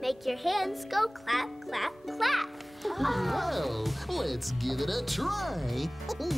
Make your hands go clap, clap, clap. Well, let's give it a try. Oh,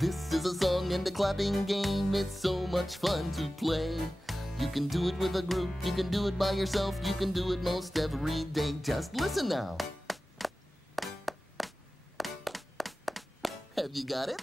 this is a song and a clapping game. It's so much fun to play. You can do it with a group, you can do it by yourself, you can do it most every day. Just listen now. Have you got it?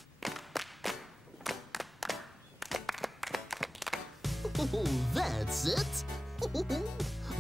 Oh, that's it.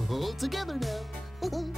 All together now.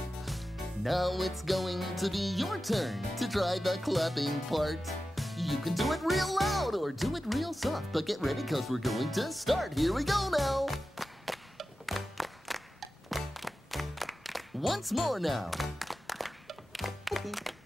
Now it's going to be your turn to try the clapping part. You can do it real loud or do it real soft, but get ready because we're going to start. Here we go now. Once more now.